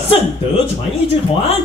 盛德传艺剧团。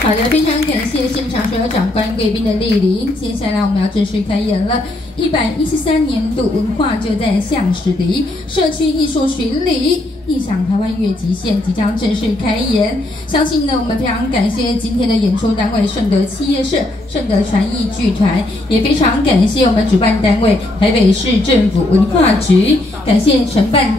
好的，非常感谢现场所有长官贵宾的莅临。接下来我们要正式开演了。一百一十三年度文化就在巷子里，社区艺术巡礼，异想台湾音乐极限即将正式开演。相信呢，我们非常感谢今天的演出单位顺德企业社、顺德传艺剧团，也非常感谢我们主办单位台北市政府文化局，感谢承办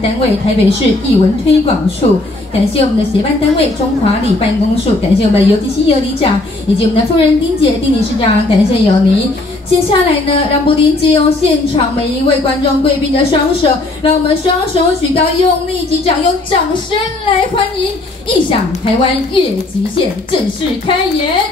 单位台北市艺文推广处。感谢我们的协办单位中华里办公处，感谢我们尤吉西尤里长，以及我们的夫人丁姐丁理事长，感谢有您。接下来呢，让布丁借用现场每一位观众贵宾的双手，让我们双手举高，用力击掌，用掌声来欢迎异响台湾越极限正式开演。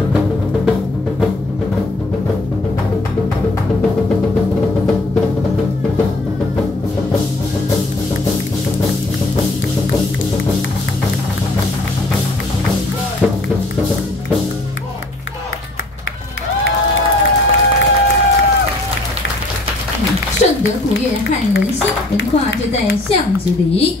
在巷子里。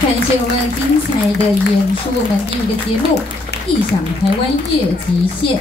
感谢我们精彩的演出，我们第一个节目《异想台湾越极限》。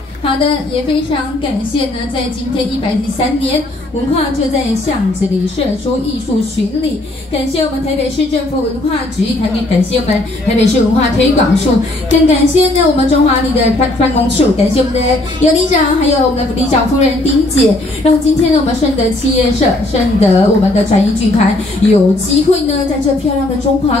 好的，也非常感谢呢，在今天一百零三年，文化就在巷子里社出艺术巡礼。感谢我们台北市政府文化局，还感谢我们台北市文化推广处，更感谢呢我们中华里的办办公处，感谢我们的尤里长，还有我们的李小夫人丁姐，让今天呢我们顺德企业社、顺德我们的传艺剧团有机会呢，在这漂亮的中华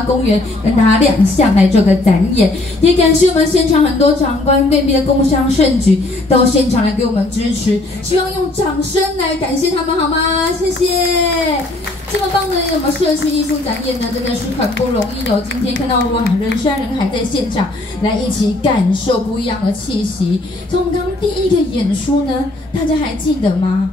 公园跟大家亮相来做个展演。也感谢我们现场很多长官贵宾的工商盛举。到现场来给我们支持，希望用掌声来感谢他们，好吗？谢谢！这么棒的我们社区艺术展演呢，真的是很不容易哦。今天看到哇，人山人海在现场，来一起感受不一样的气息。从刚刚第一个演出呢，大家还记得吗？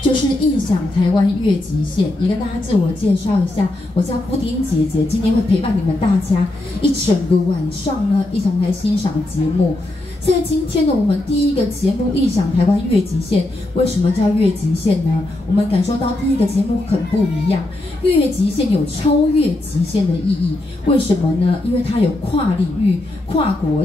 就是异想台湾越极限，也跟大家自我介绍一下，我叫布丁姐姐，今天会陪伴你们大家一整个晚上呢，一同来欣赏节目。在今天的我们第一个节目《异想台湾越极限》，为什么叫越极限呢？我们感受到第一个节目很不一样，越极限有超越极限的意义。为什么呢？因为它有跨领域、跨国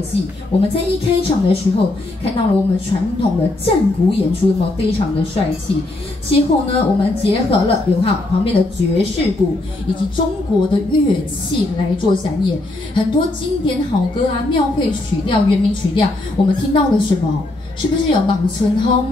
际。我们在一开场的时候看到了我们传统的战鼓演出，那么非常的帅气？其后呢，我们结合了有看旁边的爵士鼓以及中国的乐器来做展演，很多经典好歌啊、庙会曲调、原名曲调。我们听到了什么？是不是有《望春风》？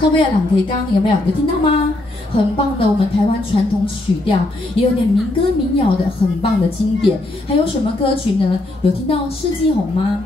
超威尔朗提刚有没有？有听到吗？很棒的，我们台湾传统曲调，也有点民歌民谣的，很棒的经典。还有什么歌曲呢？有听到《四季红》吗？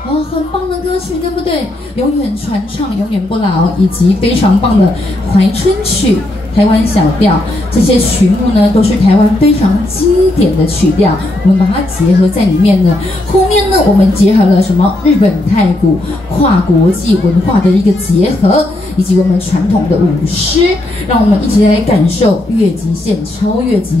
哦，很棒的歌曲，对不对？永远传唱，永远不老，以及非常棒的怀春曲。台湾小调这些曲目呢，都是台湾非常经典的曲调，我们把它结合在里面呢。后面呢，我们结合了什么？日本太鼓，跨国际文化的一个结合，以及我们传统的舞狮，让我们一起来感受越极限、超越极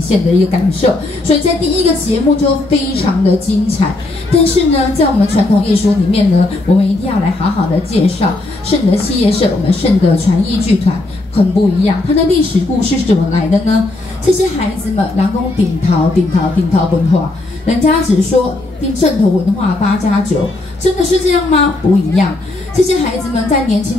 限的一个感受。所以在第一个节目就非常的精彩。但是呢，在我们传统艺术里面呢，我们一定要来好好的介绍圣德企业社，我们圣德传艺剧团。很不一样，它的历史故事是怎么来的呢？这些孩子们，南宫顶桃、顶桃、顶桃文化，人家只说并正头文化八加九，真的是这样吗？不一样。这些孩子们在年轻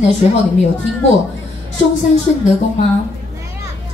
的时候，你们有听过嵩山圣德宫吗？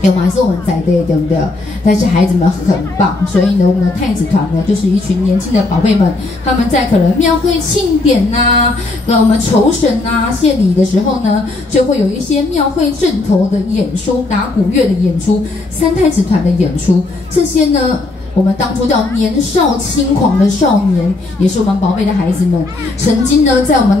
有吗？是我们在的，对不对？但是孩子们很棒，所以呢，我们的太子团呢，就是一群年轻的宝贝们，他们在可能庙会庆典呐，那我们酬神呐、献礼的时候呢，就会有一些庙会正头的演出、打鼓乐的演出、三太子团的演出，这些呢。我们当初叫年少轻狂的少年，也是我们宝贝的孩子们，曾经呢，在我们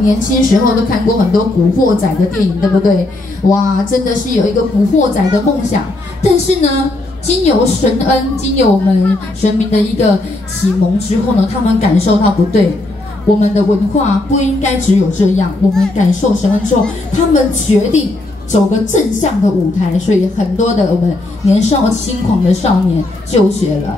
年轻时候都看过很多古惑仔的电影，对不对？哇，真的是有一个古惑仔的梦想。但是呢，经由神恩，经由我们神明的一个启蒙之后呢，他们感受到不对，我们的文化不应该只有这样。我们感受神恩之后，他们决定。走个正向的舞台，所以很多的我们年少轻狂的少年就学了，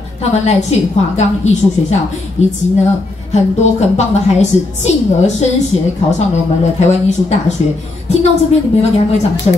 他们来去华冈艺术学校，以及呢很多很棒的孩子进而升学，考上了我们的台湾艺术大学。听到这边，你们有没有给他们掌声？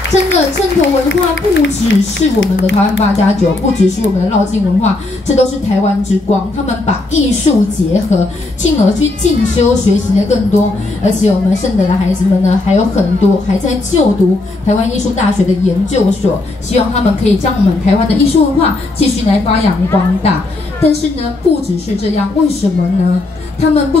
真的，正头文化不只是我们的台湾八加九，不只是我们的绕境文化，这都是台湾之光。他们把艺术结合，进而去进修学习的更多。而且我们圣德的孩子们呢，还有很多还在就读台湾艺术大学的研究所，希望他们可以将我们台湾的艺术文化继续来发扬光大。但是呢，不只是这样，为什么呢？他们不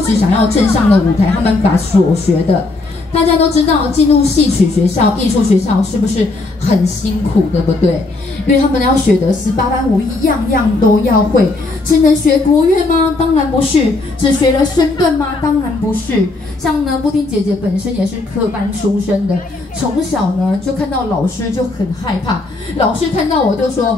只想要正向的舞台，他们把所学的。大家都知道，进入戏曲学校、艺术学校是不是很辛苦，对不对？因为他们要学的是八般武艺，样样都要会。只能学国乐吗？当然不是。只学了身段吗？当然不是。像呢，布丁姐姐本身也是科班出身的，从小呢就看到老师就很害怕。老师看到我就说：“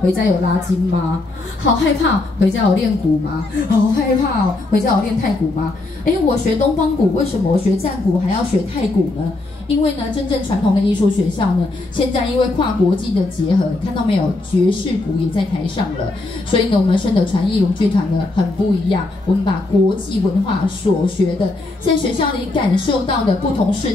回家有拉筋吗？好害怕。回家有练鼓吗？好害怕。回家有练太鼓吗？哎，我学东方鼓，为什么我学战鼓还要学太？”鼓呢？因为呢，真正传统的艺术学校呢，现在因为跨国际的结合，看到没有，爵士鼓也在台上了。所以呢，我们顺德传艺龙剧团呢很不一样，我们把国际文化所学的，在学校里感受到的不同世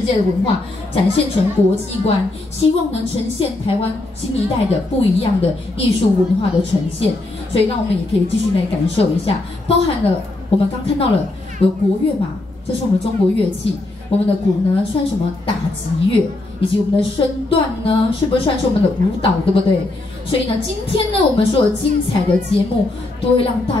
界的文化，展现成。国际观，希望能呈现台湾新一代的不一样的艺术文化的呈现。所以，让我们也可以继续来感受一下，包含了我们刚看到了有国乐嘛，这是我们中国乐器。我们的鼓呢算什么打击乐，以及我们的身段呢，是不是算是我们的舞蹈，对不对？所以呢，今天呢，我们所有精彩的节目都会让大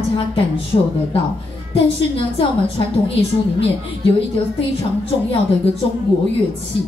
家感受得到。但是呢，在我们传统艺术里面，有一个非常重要的一个中国乐器，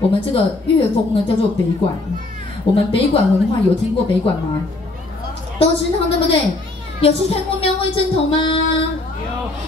我们这个乐风呢叫做北管。我们北管文化有听过北管吗？都知道，对不对？有去看过庙会正统吗？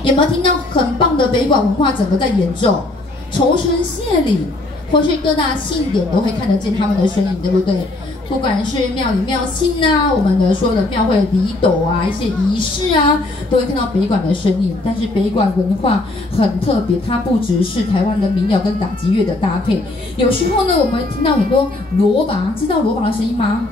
有。有没有听到很棒的北管文化整个在演奏？酬神谢礼，或是各大庆典都会看得见他们的身影，对不对？不管是庙里庙庆啊，我们的说的庙会礼斗啊，一些仪式啊，都会看到北管的身影。但是北管文化很特别，它不只是台湾的民谣跟打击乐的搭配，有时候呢，我们听到很多锣拔，知道锣拔的声音吗？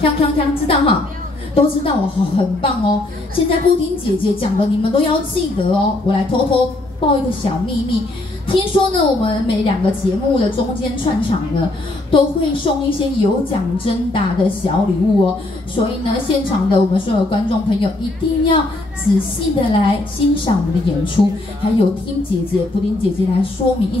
锵锵锵，知道哈？都知道哦，好，很棒哦。现在布丁姐姐讲的，你们都要记得哦。我来偷偷报一个小秘密。听说呢，我们每两个节目的中间串场呢，都会送一些有奖征答的小礼物哦。所以呢，现场的我们所有观众朋友一定要仔细的来欣赏我们的演出，还有听姐姐布丁姐姐来说明一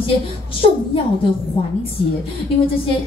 些重要的环节。因为这些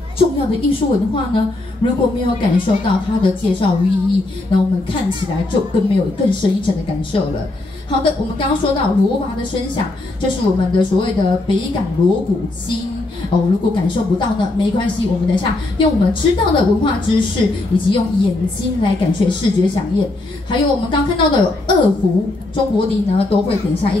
重要的艺术文化呢，如果没有感受到它的介绍与意义，那我们看起来就更没有更深一层的感受了。好的，我们刚刚说到锣华的声响，就是我们的所谓的北港锣鼓经哦。如果感受不到呢，没关系，我们等下用我们知道的文化知识，以及用眼睛来感觉视觉响应。还有我们刚看到的二胡、中国笛呢，都会等下一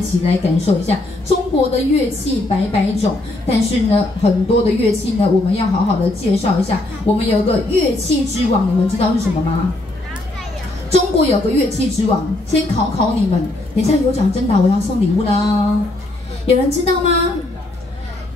起来感受一下。中国的乐器百百种，但是呢，很多的乐器呢，我们要好好的介绍一下。我们有个乐器之王，你们知道是什么吗？中国有个乐器之王，先考考你们。等下有奖征答，我要送礼物了。有人知道吗？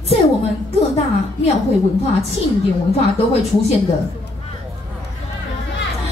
在我们各大庙会文化、庆典文化都会出现的。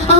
啊，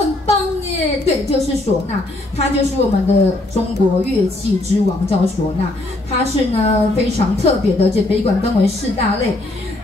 很棒耶！对，就是唢呐，它就是我们的中国乐器之王，叫唢呐。它是呢非常特别的，这北管分为四大类，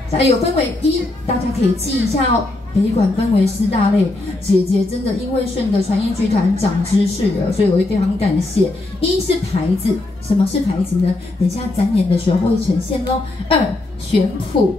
再有分为一，大家可以记一下哦。北管分为四大类，姐姐真的因为顺的传音剧团长知识了，所以我会非常感谢。一是牌子，什么是牌子呢？等下展演的时候会呈现喽。二弦谱，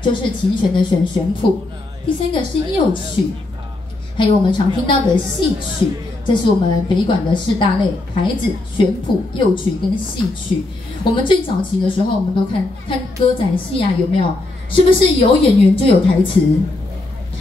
就是琴弦的弦弦谱。第三个是右曲，还有我们常听到的戏曲，这是我们北管的四大类：牌子、弦谱、右曲跟戏曲。我们最早期的时候，我们都看看歌仔戏啊，有没有？是不是有演员就有台词？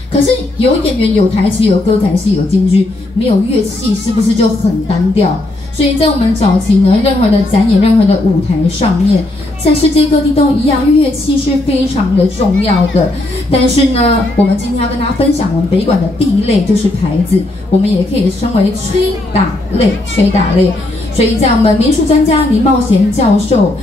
可是有演员、有台词、有歌台戏、有京剧，没有乐器，是不是就很单调？所以在我们早期呢，任何的展演、任何的舞台上面，在世界各地都一样，乐器是非常的重要的。但是呢，我们今天要跟大家分享，我们北管的第一类就是牌子，我们也可以称为吹打类、吹打类。所以在我们民俗专家李茂贤教授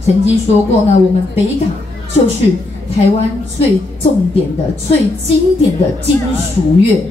曾经说过呢，我们北港就是。台湾最重点的、最经典的金属乐，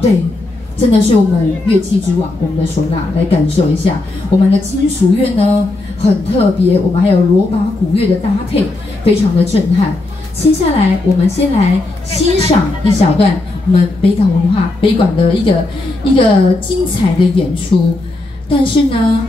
对，真的是我们乐器之王，我们的唢呐，来感受一下我们的金属乐呢，很特别。我们还有罗马鼓乐的搭配，非常的震撼。接下来，我们先来欣赏一小段我们北港文化北管的一个一个精彩的演出，但是呢。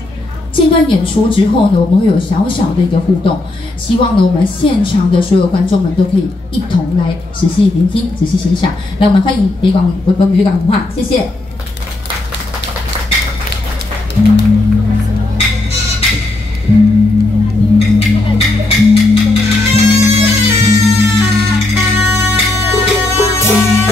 这段演出之后呢，我们会有小小的一个互动，希望呢我们现场的所有观众们都可以一同来仔细聆听、仔细欣赏。来，我们欢迎北广北北北广文化，谢谢。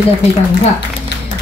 非常特别的非常文化。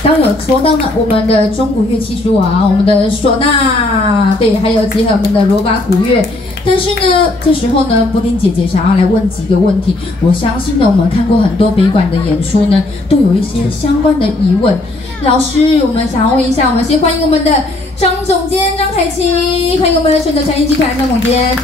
当有说到呢，我们的中古乐器之王，我们的唢呐，对，还有结合我们的罗巴古乐。但是呢，这时候呢，布丁姐姐想要来问几个问题。我相信呢，我们看过很多北管的演出呢，都有一些相关的疑问。老师，我们想要问一下，我们先欢迎我们的张总监张凯琪，欢迎我们的顺德传艺集团张总监。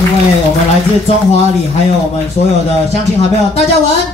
因为我们来自中华里，还有我们所有的乡亲好朋友，大家晚安，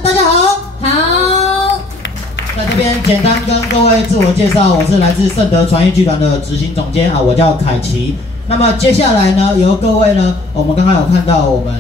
简单跟各位自我介绍，我是来自盛德传艺剧团的执行总监啊，我叫凯奇。那么接下来呢，由各位呢，我们刚刚有看到我们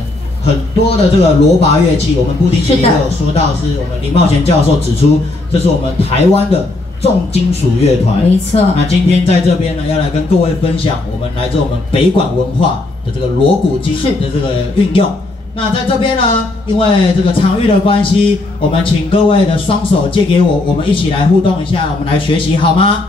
很多的这个罗拔乐器，我们布丁姐也有说到，是我们林茂贤教授指出，这是我们台湾的重金属乐团。没错，那今天在这边呢，要来跟各位分享我们来自我们北管文化的这个锣鼓经是的这个运用。那在这边呢，因为这个场域的关系，我们请各位的双手借给我，我们一起来互动一下，我们来学习好吗？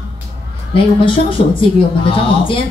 来，我们双手借给我们的张总监。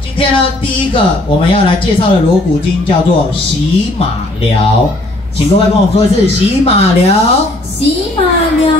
今天呢，第一个我们要来介绍的锣鼓经叫做洗马疗，请各位跟我说一次洗马疗。喜马疗，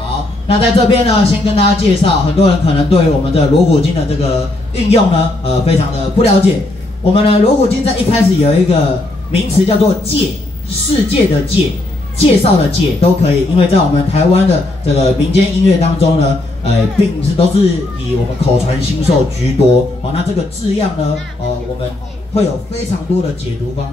好，那在这边呢，先跟大家介绍，很多人可能对我们的锣鼓经的这个运用呢，呃，非常的不了解。我们的锣鼓经在一开始有一个名词叫做“介”，世界的“介”，介绍的“介”都可以，因为在我们台湾的这个民间音乐当中呢，呃，并是都是以我们口传心授居多。好，那这个字样呢，呃，我们会有非常多的解读方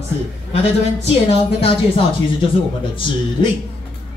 式。那在这边“介”呢，跟大家介绍，其实就是我们的指令。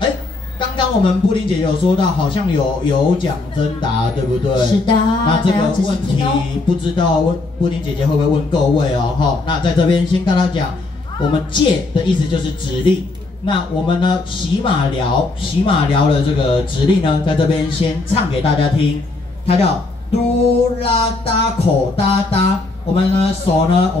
哎，刚刚我们布丁姐有说到，好像有有奖征答，对不对？是的，那这个问题不知道问布丁姐姐会不会问各位哦？哈，那在这边先跟她讲，我们借的意思就是指令。那我们呢，喜马疗，洗马疗的这个指令呢，在这边先唱给大家听，它叫嘟啦哒口哒哒。我们呢手呢，我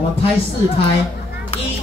们拍四拍，一、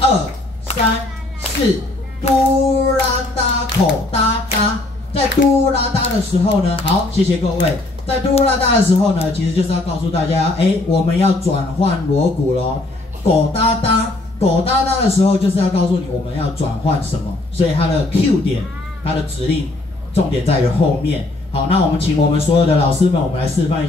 二、三、四，嘟啦哒口哒哒。在嘟啦哒的时候呢，好，谢谢各位。在嘟啦哒的时候呢，其实就是要告诉大家，哎，我们要转换锣鼓喽。狗哒哒，狗哒哒的时候，就是要告诉你我们要转换什么。所以它的 Q 点，它的指令重点在于后面。好，那我们请我们所有的老师们，我们来示范一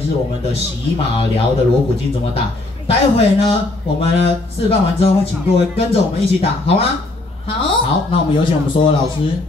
次我们的喜马疗的锣鼓经怎么打。待会呢，我们呢示范完之后，会请各位跟着我们一起打，好吗？好，好，那我们有请我们所有老师。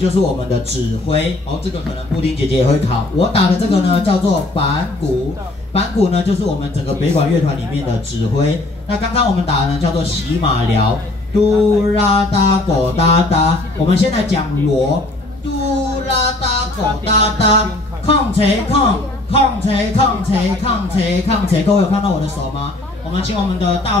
就是我们的指挥。哦，这个可能布丁姐姐也会考。我打的这个呢叫做板鼓，板鼓呢就是我们整个北管乐团里面的指挥。那刚刚我们打的呢叫做洗马疗，嘟啦哒狗哒哒。我们现在讲锣，嘟啦哒狗哒哒，抗锤抗抗锤抗锤抗锤抗锤。各位有看到我的手吗？我们请我们的大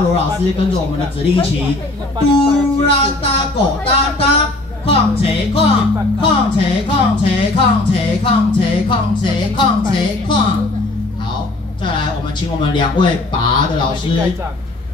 罗老师跟着我们的指令一起，嘟啦哒狗哒哒，矿锤矿矿锤矿锤矿锤矿锤矿锤矿矿。好，再来，我们请我们两位拔的老师，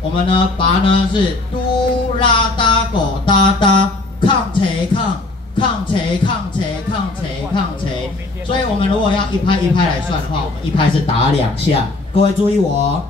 我们呢拔呢是嘟啦哒狗哒哒，抗锤抗抗锤抗锤抗锤抗锤。所以我们如果要一拍一拍来算的话，我们一拍是打两下。各位注意我。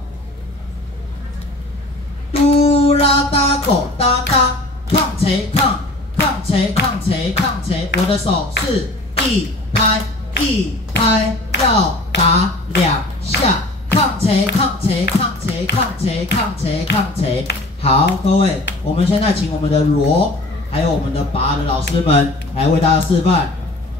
嘟啦哒狗哒哒，抗锤抗抗锤抗锤抗锤，我的手是一拍一拍要打两下，抗锤抗锤抗锤抗锤抗锤抗锤。好，各位，我们现在请我们的锣还有我们的拔的老师们来为大家示范。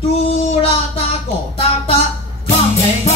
嘟啦哒狗哒哒，抗锤抗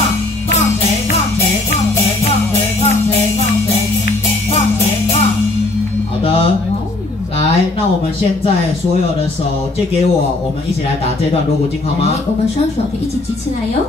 抗锤抗锤抗锤抗锤抗锤抗锤。抗谁？抗？好的，来那我们现在所有的手借给我我们一起来打这段锣鼓经好吗？我们双手可以一起举起来哟。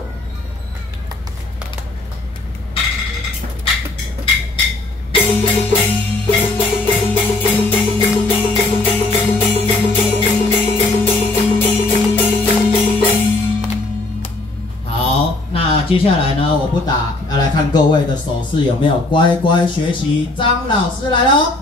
好那接下来呢我不打要来看各位的手势有没有乖乖学习。张老师来喽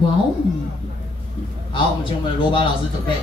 哇哦。好，我们请我们的罗巴老师准备。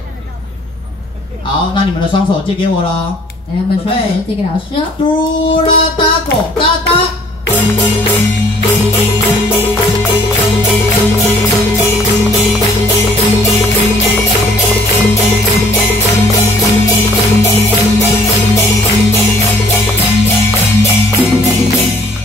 好，那你们的双手借给我喽。来，我们双手借给老师哦。嘟啦哒狗哒哒。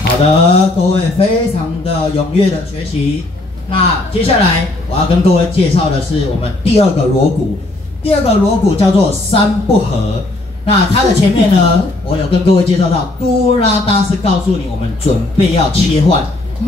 好的，各位非常的踊跃的学习。那接下来我要跟各位介绍的是我们第二个锣鼓。第二个锣鼓叫做三不和。那它的前面呢，我有跟各位介绍到，嘟啦哒是告诉你我们准备要切换，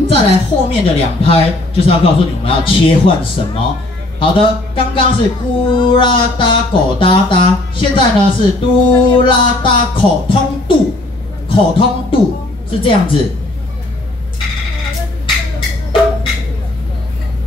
再来后面的两拍就是要告诉你我们要切换什么。好的，刚刚是咕啦哒狗哒哒，现在呢是嘟啦哒口通度，口通度是这样子。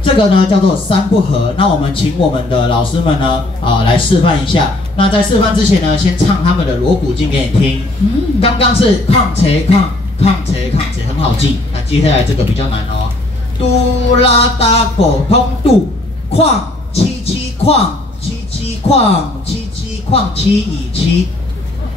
这个呢叫做三不和，那我们请我们的老师们呢啊来示范一下。那在示范之前呢，先唱他们的锣鼓经给你听。嗯，刚刚是抗切抗抗切抗切，很好记。那接下来这个比较难哦。嘟啦哒狗通度，矿七七矿七七矿七七矿七乙七，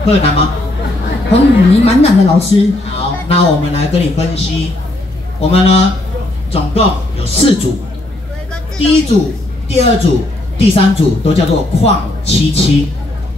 会难吗？嗯，你蛮难的老师。好，那我们来跟你分析。我们呢总共有四组。第一组、第二组、第三组都叫做矿七七。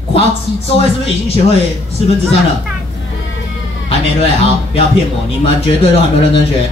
好，各位是不是已经学会四分之三了？还没对，好，不要骗我，你们绝对都还没有认真学。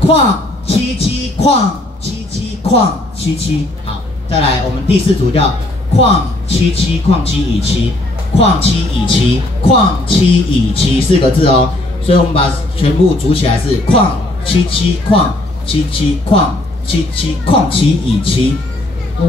矿七七矿七七矿七七，好，再来，我们第四组叫矿七七矿七乙七，矿七乙七，矿七乙七四个字哦，所以我们把全部组起来是矿七七矿七七矿。七七矿七乙七，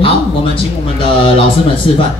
好，我们请我们的老师们示范。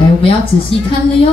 来，我们要仔细看了哟。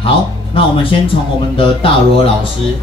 好，那我们先从我们的大罗老师。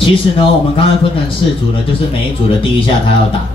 其实呢，我们刚刚分成四组呢，就是每一组的第一下他要打，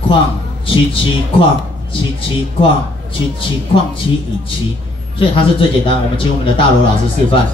矿七七矿七七矿七七矿七乙七，所以它是最简单。我们请我们的大罗老师示范，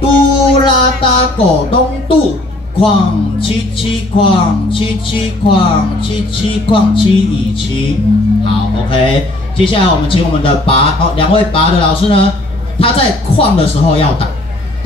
嘟啦哒狗东度，矿七七矿七七矿七七矿七乙七。好，OK。接下来我们请我们的拔哦，两位拔的老师呢，他在矿的时候要打，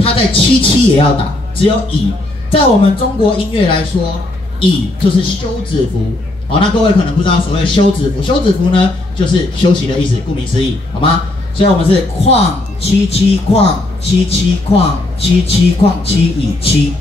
他在七七也要打，只有乙。在我们中国音乐来说，乙就是休止符。好，那各位可能不知道所谓休止符，休止符呢就是休息的意思，顾名思义，好吗？所以我们是矿七七矿七七矿七七矿七乙七，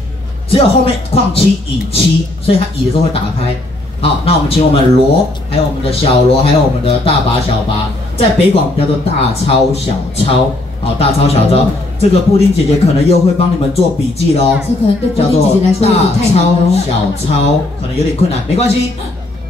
只有后面矿七乙七，所以它乙的时候会打开。好，那我们请我们罗，还有我们的小罗，还有我们的大拔小拔，在北广叫做大抄小抄。好，大抄小抄，这个布丁姐姐可能又会帮你们做笔记喽。这可能对布丁姐姐来说大抄小抄可能有点困难，没关系，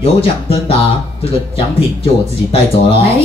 有奖登答，这个奖品就我自己带走喽。哎，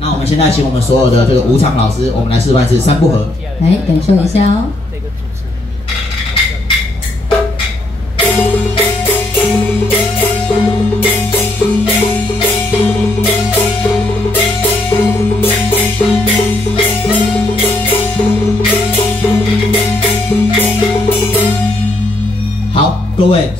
那我们现在请我们所有的这个舞场老师，我们来示范是三不合。来感受一下哦。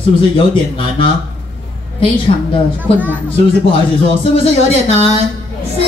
是不是有点难呢非常的困难。是不是不好意思说是不是有点难？是。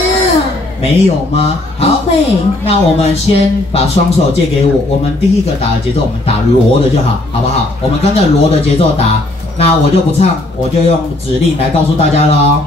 没有吗？好会。那我们先把双手借给我我们第一个打的节奏我们打锣的就好好不好？我们跟着锣的节奏打那我就不唱我就用指令来告诉大家喽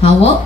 好哦。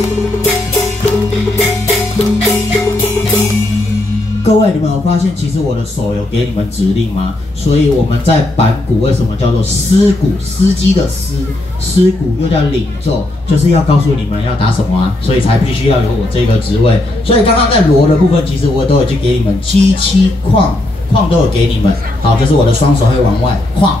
其实我的手有给你们指令吗？所以我们在板鼓为什么叫做司鼓？司机的司，司鼓又叫领奏，就是要告诉你们要打什么啊，所以才必须要有我这个职位。所以刚刚在锣的部分，其实我都已经给你们七七框框都有给你们。好，这是我的双手会往外框，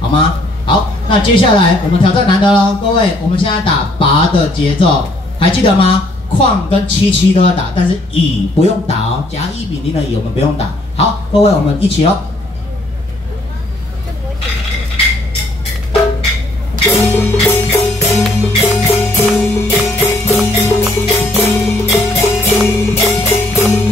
好吗？好，那接下来我们挑战难的喽，各位，我们现在打拔的节奏，还记得吗？矿跟七七都要打，但是乙不用打哦，甲乙丙丁的乙我们不用打。好，各位我们一起哦。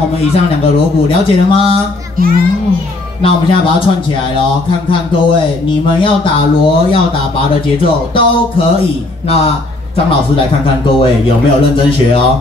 我们以上两个锣鼓了解了吗？嗯。那我们现在把它串起来了，看看各位，你们要打锣、要打拔的节奏都可以。那张老师来看看各位有没有认真学哦。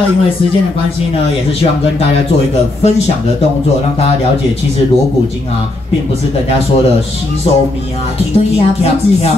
呢，因为时间的关系呢，也是希望跟大家做一个分享的动作，让大家了解，其实锣鼓经啊，并不是人家说的吸收咪啊，听听跳跳。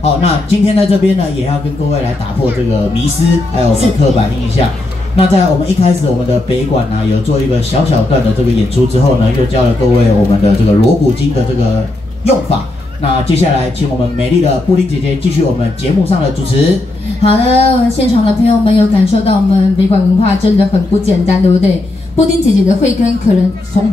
好，那今天在这边呢，也要跟各位来打破这个迷思，还有刻板印象。那在我们一开始，我们的北馆呢，有做一个小小段的这个演出之后呢，又教了各位我们的这个锣鼓经的这个用法。那接下来，请我们美丽的布丁姐姐继续我们节目上的主持。好的，我们现场的朋友们有感受到我们北管文化真的很不简单，对不对？布丁姐姐的慧根可能从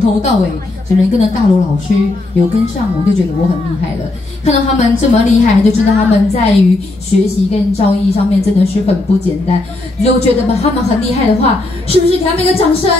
头到尾只能跟着大罗老师有跟上，我就觉得我很厉害了。看到他们这么厉害，就知道他们在于学习跟造诣上面真的是很不简单。如果觉得他们很厉害的话，是不是给他们一个掌声？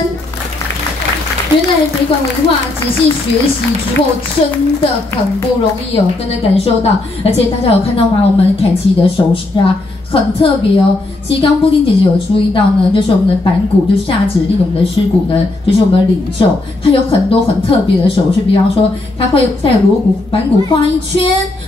原来北管文化仔细学习之后真的很不容易哦，真的感受到，而且大家有看到吗？我们凯奇的手势啊。很特别哦，其实刚布丁姐姐有注意到呢，就是我们的板鼓就下指令，我们的师鼓呢就是我们的领袖，它有很多很特别的手势，比方说它会在锣鼓板鼓画一圈，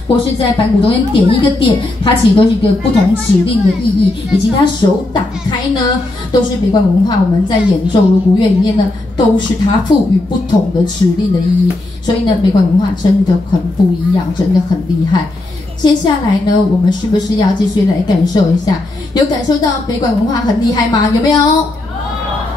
或是在板鼓中间点一个点，它其实都是一个不同指令的意义，以及它手打开呢，都是北管文化我们在演奏锣鼓乐里面呢，都是它赋予不同的指令的意义，所以呢，北管文化真的很不一样，真的很厉害。接下来呢，我们是不是要继续来感受一下？有感受到北管文化很厉害吗？有没有？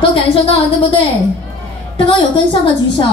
都感受到了，对不对？刚刚有跟上的举手。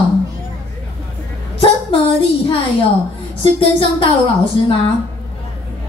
这么厉害哟，是跟上大罗老师吗？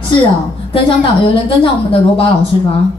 是哦，跟上大，有人跟上我们的罗宝老师吗？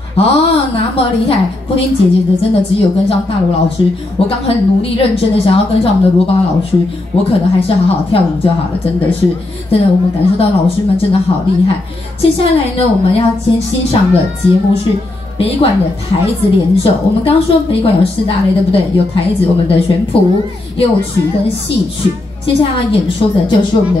哦，那么厉害！布丁姐姐的真的只有跟上大罗老师。我刚很努力认真的想要跟上我们的罗巴老师，我可能还是好好跳舞就好了。真的是，真的我们感受到老师们真的好厉害。接下来呢，我们要先欣赏的节目是北管的牌子联奏。我们刚说北管有四大类，对不对？有牌子，我们的旋谱、幼曲跟戏曲。接下来演出的就是我们的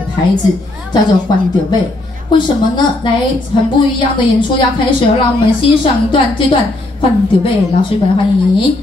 牌子，叫做欢德贝。为什么呢？来，很不一样的演出要开始了，让我们欣赏一段这段换准备，老师们欢迎。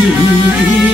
就是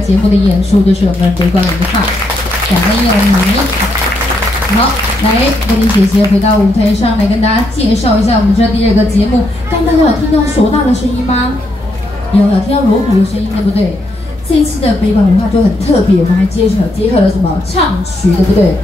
节目的演出，就是我们北管文化，感恩有你。好，来，郭玲姐姐回到舞台上来跟大家介绍一下我们这第二个节目。刚刚大家有听到唢呐的声音吗？有，有听到锣鼓的声音，对不对？这一次的北管文化就很特别，我们还结合结合了什么唱曲，对不对？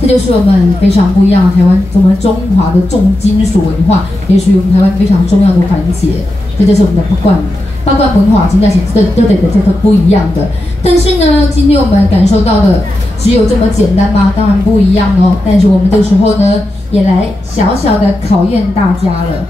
这就是我们非常不一样的台湾，我们中华的重金属文化，也属于我们台湾非常重要的环节。这就是我们的不管，八冠文化，今天是这这得的这个不一样的。但是呢，今天我们感受到的只有这么简单吗？当然不一样哦。但是我们这时候呢，也来小小的考验大家了。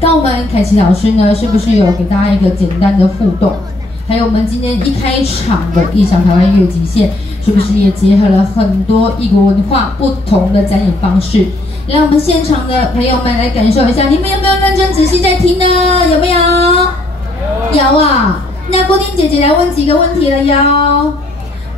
刚我们凯奇老师呢，是不是有给大家一个简单的互动？还有我们今天一开场的《异想台湾乐极限》，是不是也结合了很多异国文化不同的展演方式？让我们现场的朋友们来感受一下，你们有没有认真仔细在听呢？有没有？有啊。那郭丁姐姐来问几个问题了哟。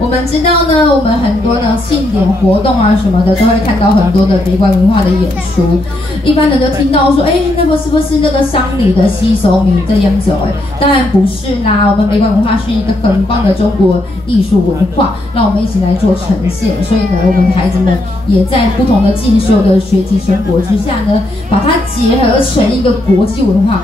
我们知道呢，我们很多的庆典活动啊什么的，都会看到很多的北管文化的演出。一般人就听到说，哎，那个是不是那个丧礼的西手米这样走？哎，当然不是啦。我们北管文化是一个很棒的中国艺术文化，让我们一起来做呈现。所以呢，我们的孩子们也在不同的进修的学习成果之下呢，把它结合成一个国际文化。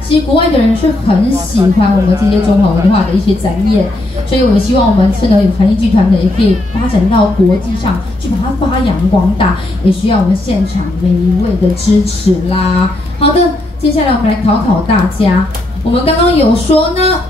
其实国外的人是很喜欢我们这些中华文化的一些展演，所以我们希望我们趁着有传艺剧团的也可以发展到国际上去，把它发扬光大，也需要我们现场每一位的支持啦。好的，接下来我们来考考大家，我们刚刚有说呢，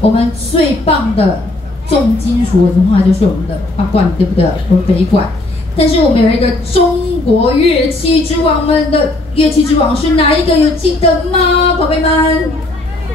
我们最棒的重金属文化就是我们的八冠，对不对？我们北管。但是我们有一个中国乐器之王们的乐器之王是哪一个？有记得吗，宝贝们？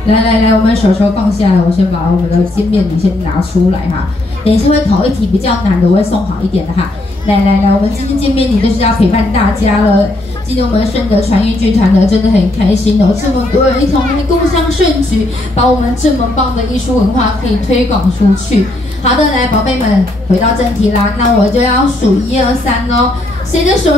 来来来，我们手手放下来，我先把我们的见面礼先拿出来哈。等一下会考一题比较难的，我会送好一点的哈。来来来，我们今天见面礼就是要陪伴大家了。今天我们顺德传艺剧团呢，真的很开心哦，这么多人一同来共襄盛举，把我们这么棒的艺术文化可以推广出去。好的，来，宝贝们，回到正题啦，那我就要数一二三哦。谁的手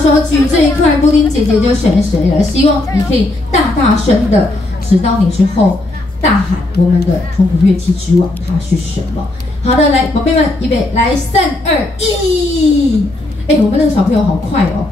手举最快，布丁姐姐就选谁了。希望你可以大大声的指到你之后，大喊我们的中国乐器之王它是什么？好的，来，宝贝们，预备，来，三二一。哎，我们那个小朋友好快哦。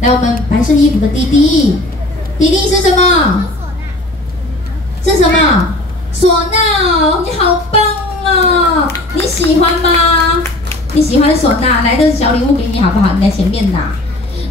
来，我们白色衣服的弟弟，弟弟是什么？是什么？唢呐，你好棒哦！你喜欢吗？你喜欢唢呐？来，这是小礼物给你，好不好？你在前面拿。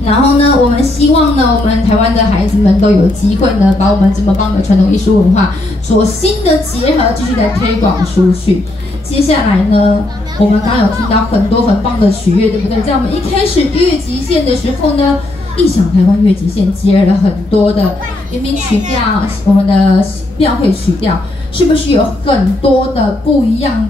然后呢，我们希望呢，我们台湾的孩子们都有机会呢，把我们这么棒的传统艺术文化做新的结合，继续来推广出去。接下来呢，我们刚有听到很多很棒的曲乐，对不对？在我们一开始越极线的时候呢，异想台湾越极线接了很多的原民曲调，我们的庙会曲调。是不是有很多的不一样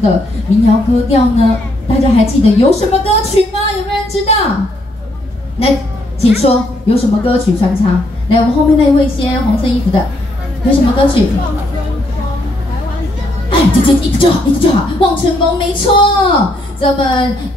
的民谣歌调呢？大家还记得有什么歌曲吗？有没有人知道？来，请说有什么歌曲穿插？来，我们后面那一位先，红色衣服的，有什么歌曲？哎，姐姐一个就好，一个就好。望春风，没错。这么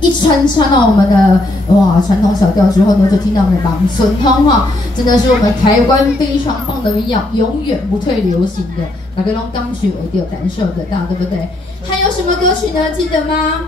一穿插到我们的哇传统小调之后呢，就听到我们的《望春风》哈，真的是我们台湾非常棒的民谣，永远不退流行的。哪个龙刚曲我一定有感受得到，对不对？还有什么歌曲呢？记得吗？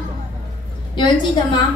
有人记得吗？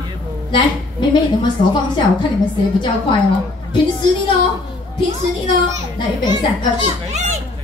来，妹妹，你们手放下，我看你们谁比较快哦。凭实力喽，凭实力喽。来，预备，三二一，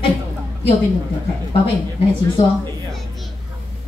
哎，右边的比较快，宝贝，来，请说。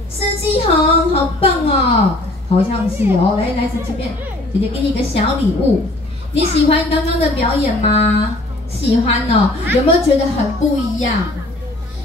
四季红，好棒哦，好像是哦。来，来，这边，姐姐给你一个小礼物。你喜欢刚刚的表演吗？喜欢哦。有没有觉得很不一样？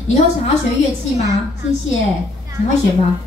以后想要学乐器吗？谢谢，想要学吗？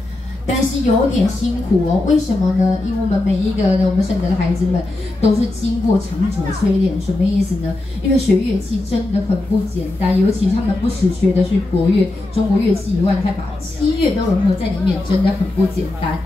但是有点辛苦哦。为什么呢？因为我们每一个我们省的孩子们都是经过长久的淬炼。什么意思呢？因为学乐器真的很不简单，尤其他们不只学的是国乐、中国乐器以外，还把七乐都融合在里面，真的很不简单。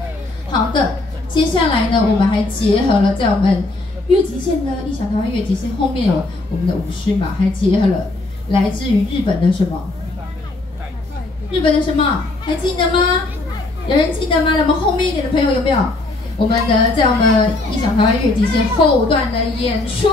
好的，接下来呢，我们还结合了在我们乐极线的异想台湾乐极线后面有我们的舞狮嘛，还结合了来自于日本的什么？日本的什么还记得吗？有人记得吗？我们后面一点的朋友有没有？我们的在我们异想台湾乐极线后段的演出，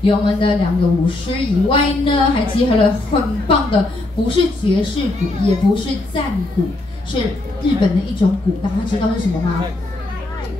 有我们的两个舞狮以外呢，还结合了很棒的，不是爵士鼓，也不是战鼓，是日本的一种鼓，大家知道是什么吗？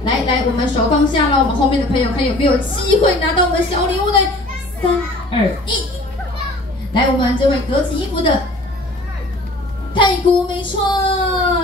来来，我们手放下了，我们后面的朋友看有没有机会拿到我们小礼物呢？三二一，来，我们这位格子衣服的。太鼓没错，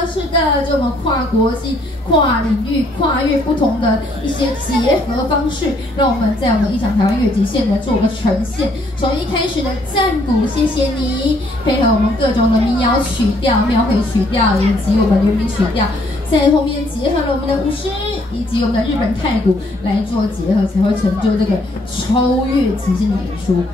是的，就我们跨国际、跨领域、跨越不同的一些结合方式，让我们在我们一场台湾乐极限呢做个呈现。从一开始的战鼓，谢谢你，配合我们各种的民谣曲调、庙会曲调以及我们流民曲调，在后面结合了我们的舞狮以及我们的日本太鼓来做结合，才会成就这个超越极限的演出。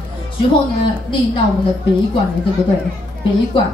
之后呢，令到我们的北管对不对？北管。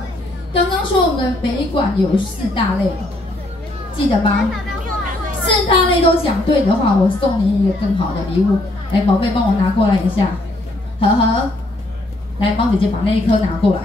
说我们北馆有四大类，记得吗？四大类都讲对的话，我送你一个更好的礼物。来，宝贝，帮我拿过来一下。呵呵，来帮姐姐把那一颗拿过来，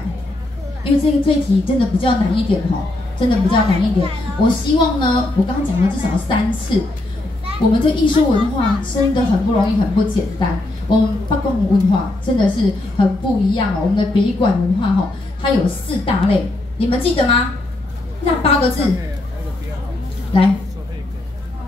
因为这个这题真的比较难一点哈，真的比较难一点。我希望呢，我刚讲了至少三次，我们这艺术文化真的很不容易，很不简单。我们八公文化真的是很不一样哦。我们的北管文化哈，它有四大类，你们记得吗？那八个字，来，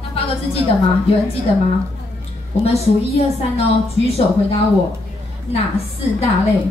那八个字记得吗？有人记得吗？我们数一二三哦，举手回答我，哪四大类？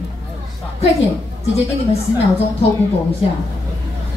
快点，姐姐给你们十秒钟偷狗一下。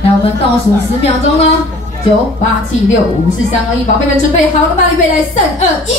来，我们倒数十秒钟哦，九八七六五四三二一，宝贝们准备好了吗？预备来，三二一，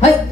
哎。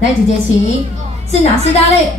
来，姐姐，请是哪四大类？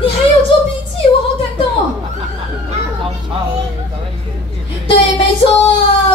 你还有做笔记，我好感动哦。对，没错，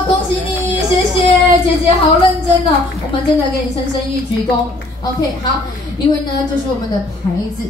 恭喜你，谢谢姐姐，好认真哦。我们真的给你深深一鞠躬。OK，好，因为呢，这是我们的牌子。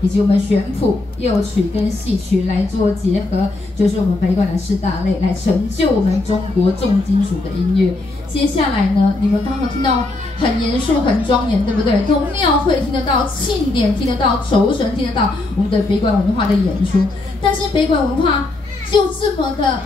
以及我们选谱、幼曲跟戏曲来做结合，就是我们北管的四大类，来成就我们中国重金属的音乐。接下来呢，你们刚刚听到很严肃、很庄严，对不对？从庙会听得到，庆典听得到，酬神听得到，我们的北管文化的演出。但是北管文化就这么的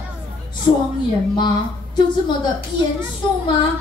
庄严吗？就这么的严肃吗？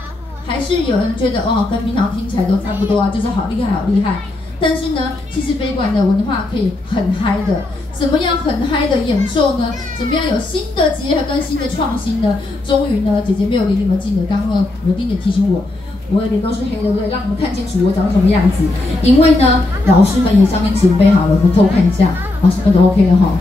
还是有人觉得哦，跟平常听起来都差不多啊，就是好厉害，好厉害。但是呢，其实北管的文化可以很嗨的，怎么样很嗨的演奏呢？怎么样有新的结合跟新的创新呢？终于呢，姐姐没有离你们近的，刚刚有丁点提醒我，我的脸都是黑的，对不对？让你们看清楚我长什么样子。因为呢，老师们也上面准备好了，我们偷看一下，老师们都 OK 了哈。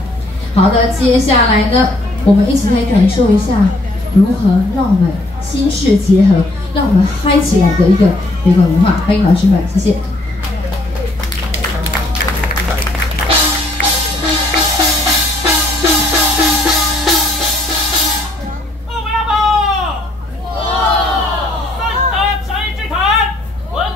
好的，接下来呢，我们一起来感受一下如何让我们心事结合，让我们嗨起来的一个一个文化。欢迎老师们，谢谢。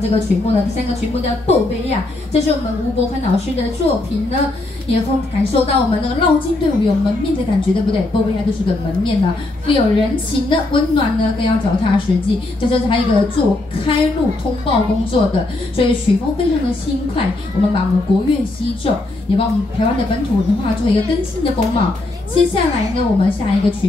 这个曲目呢，第三个曲目叫《布贝亚》，这是我们吴伯宽老师的作品呢，也会感受到我们那个绕境队伍有门面的感觉，对不对？布贝亚就是个门面呢，富有人情的，温暖呢，更要脚踏实地。这就是他一个做开路通报工作的，所以曲风非常的轻快。我们把我们国乐西奏，也把我们台湾的本土文化做一个更新的风貌。接下来呢，我们下一个曲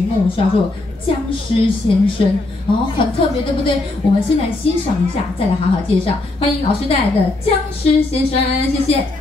目是叫做《僵尸先生》，哦，很特别，对不对？我们先来欣赏一下，再来好好介绍。欢迎老师带来的《僵尸先生》，谢谢。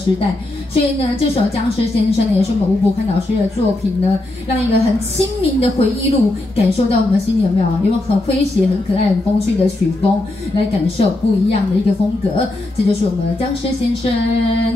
时代，所以呢，这首《僵尸先生》呢，也是我们吴伯宽老师的作品呢，让一个很亲民的回忆录感受到我们心里有没有？有没有很诙谐、很可爱、很风趣的曲风来感受不一样的一个风格？这就是我们的僵尸先生。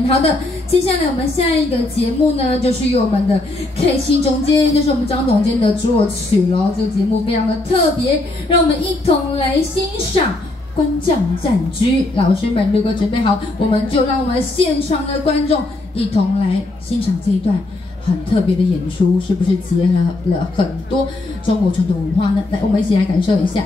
好的，接下来我们下一个节目呢，就是由我们的 K 七总监，就是我们张总监的作曲喽。这个节目非常的特别，让我们一同来欣赏。官将战驹，老师们如果准备好，我们就让我们现场的观众一同来欣赏这一段很特别的演出，是不是结合了很多中国传统文化呢？来，我们一起来感受一下。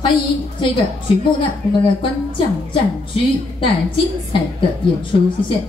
欢迎这个曲目呢，我们的官将战驹带来精彩的演出，谢谢。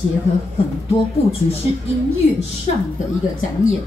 结合很多，不只是音乐上的一个展演，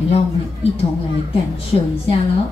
也让我们一同来感受一下喽。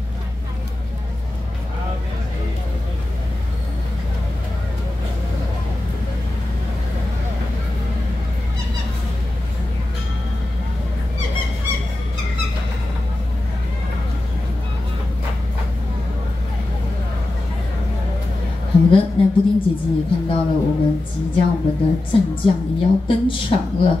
好的，那布丁姐姐也看到了，我们即将我们的战将也要登场了，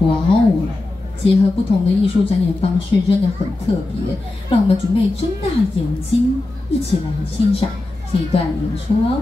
哇哦！结合不同的艺术展演方式，真的很特别，让我们准备睁大眼睛，一起来欣赏这一段演出哦。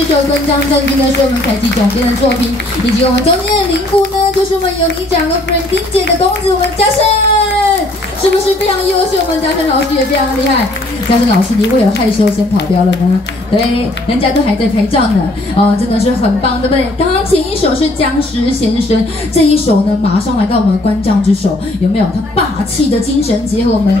这首《关将战军》呢，是我们凯基总监的作品，以及我们中间的领鼓呢，就是我们有你长和夫人丁姐的公子，我们嘉盛，是不是非常优秀？我们嘉盛老师也非常厉害。嘉盛老师，你会有害羞先跑掉了呢？对，人家都还在拍照呢。哦，真的是很棒，对不对？刚刚前一首是僵尸先生，这一首呢，马上来到我们的关将之手，有没有？他霸气的精神，结合我们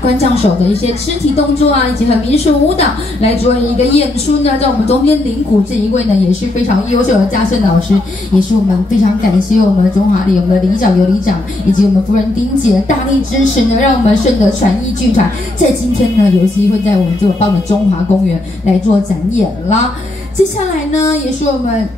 关将手的一些肢体动作啊，以及和民俗舞蹈来作为一个演出呢。在我们中间领鼓这一位呢，也是非常优秀的嘉盛老师，也是我们非常感谢我们中华里我们的里长、尤里长以及我们夫人丁姐大力支持呢，让我们顺德传艺剧团在今天呢，有机会在我们这个帮的中华公园来做展演啦。接下来呢，也是我们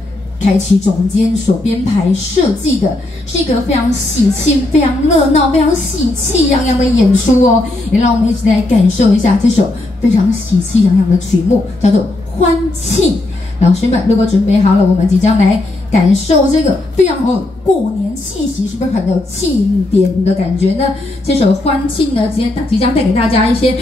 开启总监所编排设计的，是一个非常喜庆、非常热闹、非常喜气洋洋的演出哦。也让我们一起来感受一下这首非常喜气洋洋的曲目，叫做《欢庆》。老师们，如果准备好了，我们即将来感受这个非常有过年气息，是不是很有庆典的感觉呢？这首《欢庆》呢，今天即将带给大家一些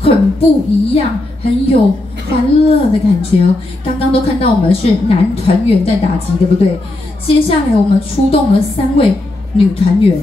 很不一样、很有欢乐的感觉哦。刚刚都看到我们是男团员在打击，对不对？接下来我们出动了三位女团员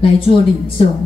来做领奏。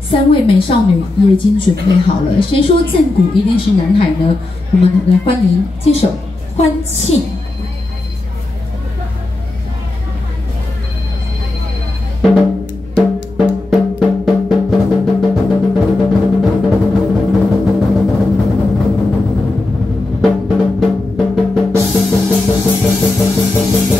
三位美少女也已经准备好了。谁说正骨一定是男孩呢？我们来欢迎这首。欢庆。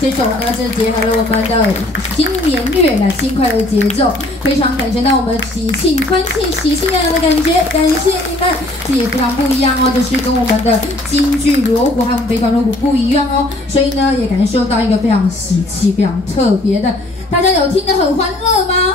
这首呢就结合了我们的新年乐来轻快的节奏，非常感觉到我们喜庆欢庆、喜庆洋洋的感觉。感谢你们，这也非常不一样哦，就是跟我们的京剧锣鼓还有北管锣鼓不一样哦。所以呢，也感受到一个非常喜气、非常特别的。大家有听得很欢乐吗？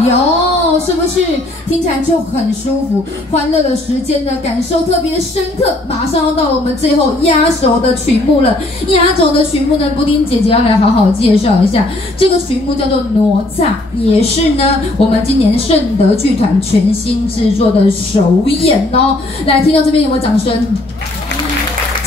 有，是不是听起来就很舒服？欢乐的时间的感受特别深刻。马上要到我们最后压轴的曲目了。压轴的曲目呢，布丁姐姐要来好好介绍一下。这个曲目叫做《哪吒》，也是呢我们今年盛德剧团全新制作的首演哦。来，听到这边有没有掌声？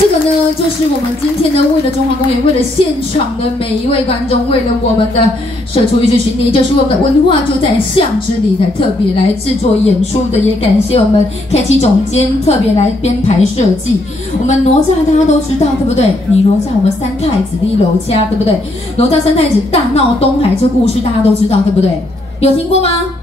这个呢，就是我们今天呢，为了中华公园，为了现场的每一位观众，为了我们的社畜一支巡礼，就是我们的文化就在巷之里，才特别来制作演出的。也感谢我们开启总监特别来编排设计。我们哪吒大家都知道，对不对？你哪吒，我们三太子立楼家，对不对？哪吒三太子大闹东海这故事大家都知道，对不对？有听过吗？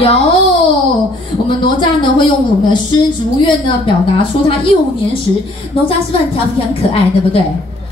有，我们哪吒呢会用我们的施竹院呢表达出他幼年时哪吒是不是很调皮很可爱，对不对？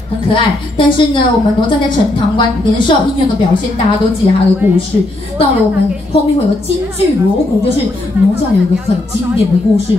很可爱。但是呢，我们哪吒在陈塘关年少英勇的表现，大家都记得他的故事。到了我们后面会有京剧锣鼓，就是哪吒有一个很经典的故事。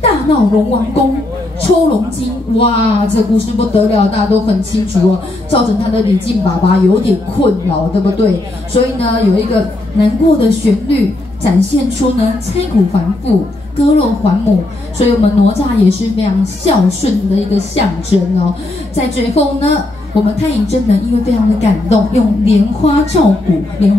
大闹龙王宫，抽龙筋，哇，这故事不得了，大家都很清楚哦。造成他的李靖爸爸有点困扰，对不对？所以呢，有一个难过的旋律，展现出呢拆骨还父，割肉还母。所以我们哪吒也是非常孝顺的一个象征哦。在最后呢，我们太乙真人因为非常的感动，用莲花照骨，莲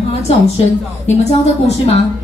花照身。你们知道这故事吗？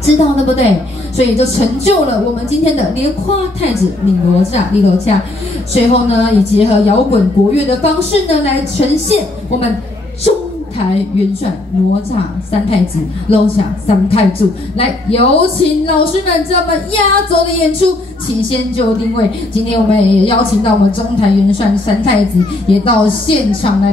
知道对不对？所以就成就了我们今天的莲花太子李罗吒、李罗吒。最后呢，以结合摇滚国乐的方式呢，来呈现我们中台元帅哪吒三太子、罗刹三太子。来，有请老师们这么压轴的演出，请先就定位。今天我们也邀请到我们中台元帅三太子也到现场来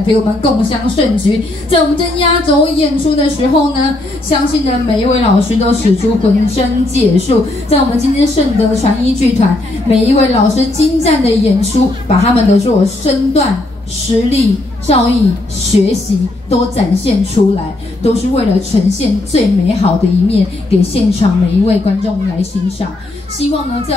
陪我们共襄盛举。在我们这压轴演出的时候呢，相信呢每一位老师都使出浑身解数。在我们今天盛德传艺剧团，每一位老师精湛的演出，把他们的所有身段。实力、造诣、学习都展现出来，都是为了呈现最美好的一面给现场每一位观众来欣赏。希望呢，在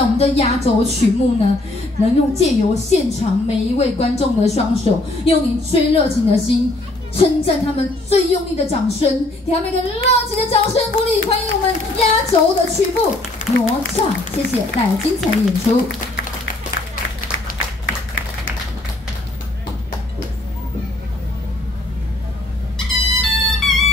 我们的压轴曲目呢，能用借由现场每一位观众的双手，用你最热情的心，称赞他们最用力的掌声，给他们一个热情的掌声鼓励，欢迎我们压轴的曲目《哪吒》，谢谢，带来精彩的演出。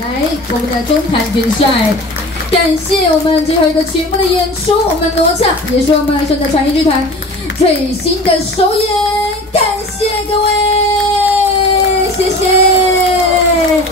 来我们的中坛元帅。感谢我们最后一个曲目的演出，我们罗唱也是我们顺德传艺剧团最新的首演，感谢各位，谢谢。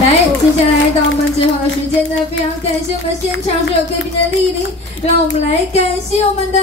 来，接下来到我们最后的时间呢，非常感谢我们现场所有贵宾的莅临，让我们来感谢我们的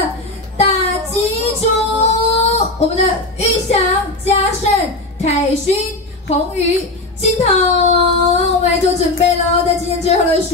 大吉主，我们的玉祥、嘉盛、凯勋、宏宇。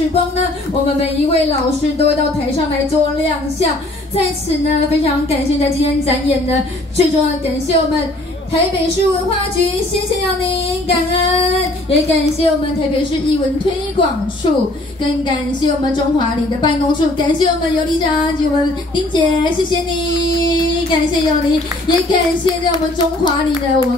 时光呢，我们每一位老师都会到台上来做亮相。在此呢，非常感谢在今天展演的，最重要的感谢我们。台北市文化局，谢谢有您，感恩，也感谢我们台北市艺文推广处，更感谢我们中华里的办公处，感谢我们尤里长及我们丁姐，谢谢你，感谢有你，也感谢在我们中华里的我们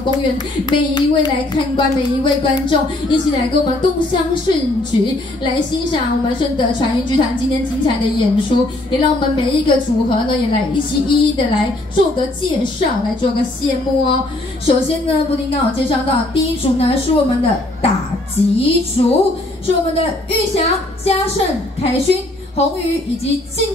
公园每一位来看官，每一位观众，一起来跟我们共襄盛举，来欣赏我们顺德传音剧团今天精彩的演出，也让我们每一个组合呢，也来一起一一的来做个介绍，来做个谢幕哦。首先呢，布丁刚好介绍到第一组呢是我们的打击组，是我们的玉祥、嘉盛、凯勋、红宇以及镜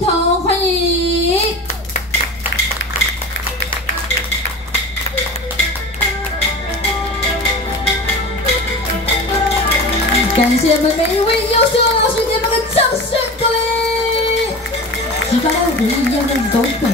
头，欢迎！谢我们每一位优秀的老师，给我们个掌声，各位！十八般武艺，样样都会。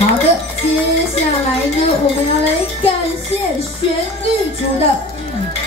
好的，接下来呢，我们要来感谢旋律组的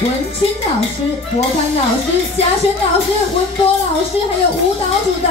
文君老师、博宽老师、嘉轩老师、文博老师，还有舞蹈组的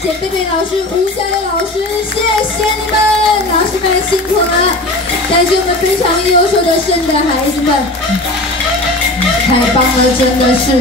简贝贝老师、吴佳的老师，谢谢你们，老师们辛苦了！感谢我们非常优秀的圣诞孩子们，太棒了，真的是。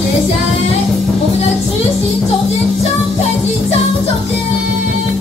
接下来，我们的执行总监张凯吉，张总监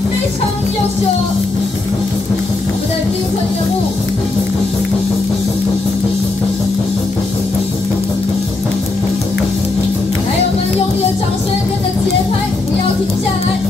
非常优秀，我们的灵魂人物，来，我们用力的掌声，跟着节拍，不要停下来。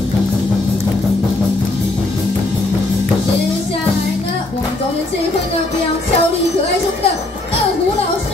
这一位呢，非常俏丽可爱，是我们的二胡老师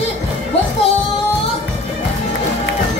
文博，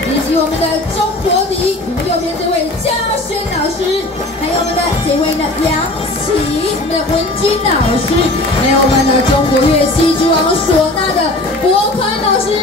以及我们的中国笛。右边这位嘉轩老师，还有我们的这位呢杨琪，我们的文君老师，还有我们的中国乐器之王唢呐的博宽老师，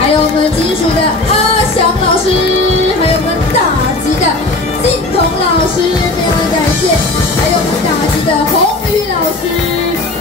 还有我们金属的阿翔老师，还有我们打击的金童老师，非常的感谢，还有我们打击的红师，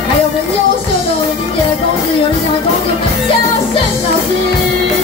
还有我们优秀的我们经典的公子，有理想的公子，我们嘉盛老师，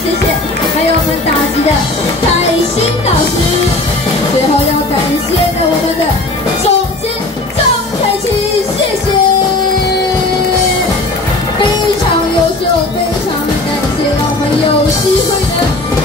谢谢，还有我们打击的。新老师，最后要感谢的我们的总监张凯琪，谢谢，非常优秀，非常的感谢，让我们有机会呢，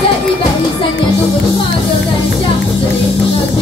在一百一三年度文化歌在项这里呢去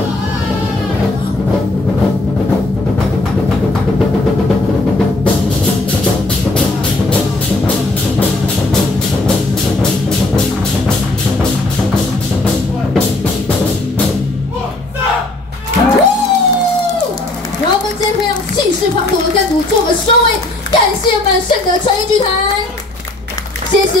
谢谢，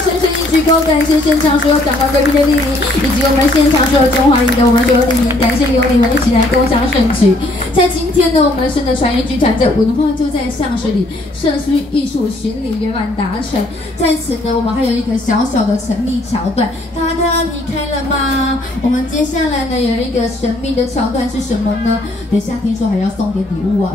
深深一意鞠躬，感谢现场所有长官贵宾的莅临，以及我们现场所有中华赢的我们所有莅临，感谢有你们一起来共享盛举。在今天呢，我们圣德传艺剧团的文化就在巷市里社区艺术巡礼圆满达成。在此呢，我们还有一个小小的神秘桥段，大家要离开了吗？我们接下来呢有一个神秘的桥段是什么呢？等下听说还要送点礼物啊，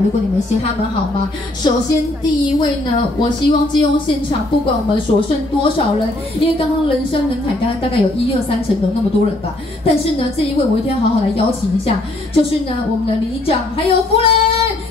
如果你们信他们好吗？首先第一位呢，我希望借用现场，不管我们所剩多少人，因为刚刚人山人海，大概大概有一二三层有那么多人吧。但是呢，这一位我一定要好好来邀请一下，就是呢我们的里长还有夫人。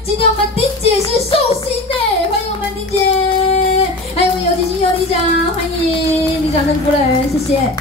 今天我们丁姐是寿星呢，欢迎我们丁姐，还有我们有吉星有里长，欢迎里长跟夫人，谢谢，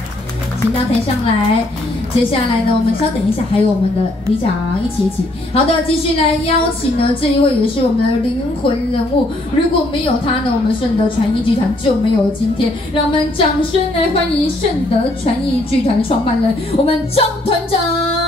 请到台上来。接下来呢，我们稍等一下，还有我们的李长一起一起。好的，继续来邀请呢，这一位也是我们的灵魂人物。如果没有他呢，我们顺德传艺剧团就没有今天。让我们掌声来欢迎顺德传艺剧团的创办人，我们张团长。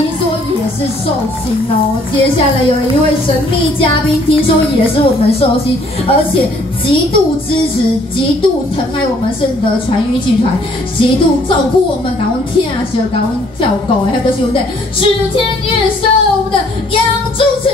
听说也是寿星哦。接下来有一位神秘嘉宾，听说也是我们寿星，而且极度支持、极度疼爱我们圣德传艺剧团，极度照顾我们，感恩天啊，小搞我们照顾，还有都是我们的指天月寿，我们的杨主持，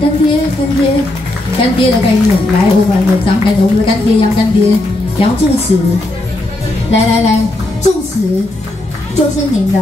干爹，干爹，干爹的概念，来，我们的张开的，我们的干爹杨干爹杨主持，来来来，主持就是您的。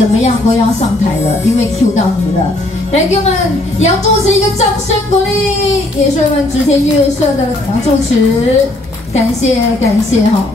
怎么样都要上台了，因为 Q 到你了。来，给我们杨主持一个掌声鼓励，也是我们直天乐社的杨主持，感谢感谢哈。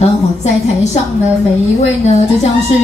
然后在台上呢，每一位呢就像是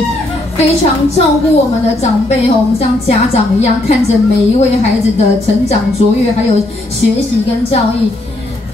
非常照顾我们的长辈哈，我们像家长一样看着每一位孩子的成长卓越，还有学习跟教育。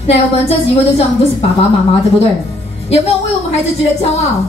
来，我们这几位就像都是爸爸妈妈，对不对？有没有为我们孩子觉得骄傲？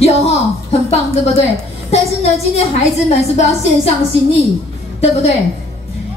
有哈，很棒，对不对？但是呢，今天孩子们是不是要献上心意，对不对？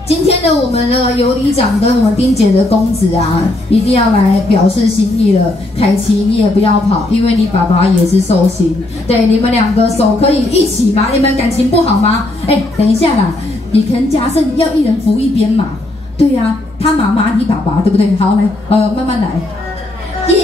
今天呢，我们的尤里长跟我们丁姐的公子啊，一定要来表示心意了。凯奇，你也不要跑，因为你爸爸也是寿星。对，你们两个手可以一起吗？你们感情不好吗？哎，等一下啦，你跟嘉盛要一人扶一边嘛。对呀，他妈妈，你爸爸，对不对？好，来，呃，慢慢来。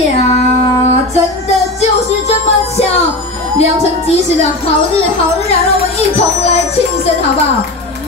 呀，真的就是这么巧，良辰吉时的好日好日啊！让我们一同来庆生，好不好？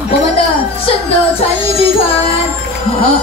我们的圣德传艺剧团，好，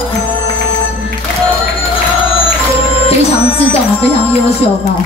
非常自动啊，非常优秀啊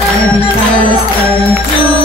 ！Happy birthday to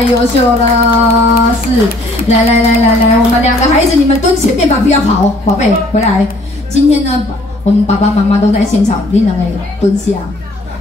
太优秀了！是，来来来来来，我们两个孩子，你们蹲前面吧，不要跑，宝贝，回来。今天呢，我们爸爸妈妈都在现场，你两个蹲下。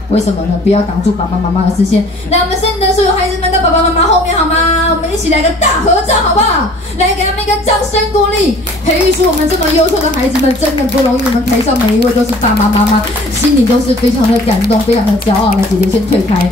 为什么呢？不要挡住爸爸妈妈的视线。来，我们圣德所有孩子们到爸爸妈妈后面好吗？我们一起来个大合照，好不好？来，给他们一个掌声鼓励。培育出我们这么优秀的孩子们，真的不容易。我们台上每一位都是爸爸妈妈，心里都是非常的感动，非常的骄傲。来，姐姐先退开。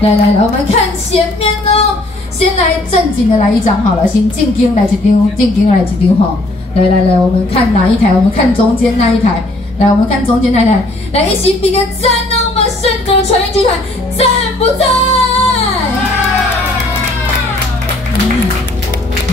来来来，我们看前面哦。先来正经的来一张好了，先正经来一张，正经来一张哈。来来来，我们看哪一台？我们看中间那一台。来，我们看中间那一台。来，一起比个赞哦！我们圣德传音集团赞不赞？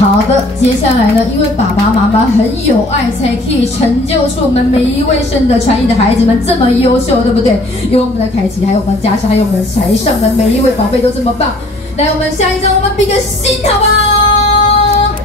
好的，接下来呢，因为爸爸妈妈很有爱，才可以成就出我们每一位圣德传艺的孩子们这么优秀，对不对？有我们的凯奇，还有我们嘉莎，还有我们台上的每一位宝贝都这么棒。来，我们下一张，我们比个心，好不好？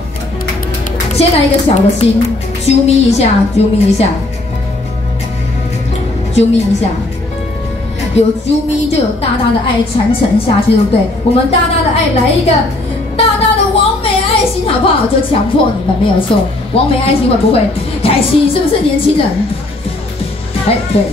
先来一个小的心，啾咪一下，啾咪一下，啾咪一下。有啾咪就有大大的爱传承下去，对不对？我们大大的爱来一个爱心，好不好？就强迫你们没有错，完美爱心会不会？开心是不是年轻人？哎，对，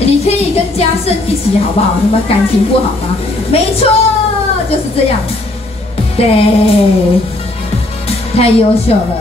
你可以跟嘉盛一起，好不好？你们感情不好吗？没错，就是这样。对，太优秀了。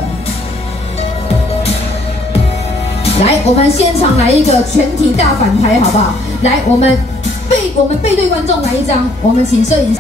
来，我们现场来一个全体大反拍，好不好？来，我们背我们背对观众来一张，我们请摄影。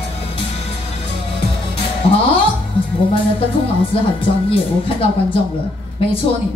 好，我们的灯控老师很专业，我看到观众了，没错你，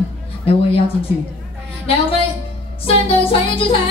哎，我也要进去。来，我们圣德传艺剧团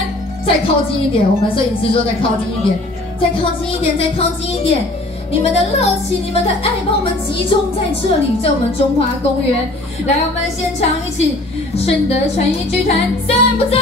再靠近一点，我们摄影师说再靠近一点，再靠近一点，再靠近一点。你们的热情，你们的爱，帮我们集中在这里，在我们中华公园。来，我们现场一起，圣德传艺剧团赞不赞？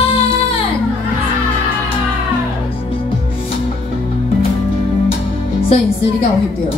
摄影师，你看我翕到。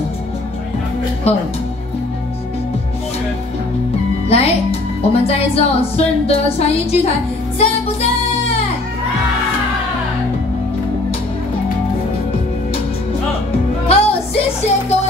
好，来，我们再一次哦，顺德传音剧团在不赞？好，谢谢各位，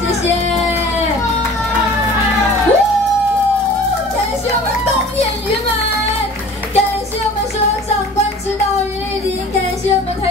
谢谢。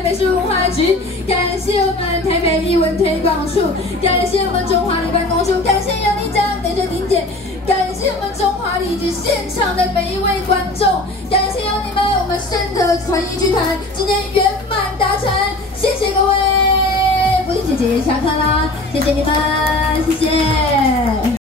北市文化局。感谢我们台北艺文推广处，感谢我们中华礼办公处，感谢杨丽江，感谢婷姐，感谢我们中华礼以及现场的每一位观众，感谢有你们，我们圣德传艺剧团今天圆满达成，谢谢各位，布丁姐姐下课啦，谢谢你们，谢谢。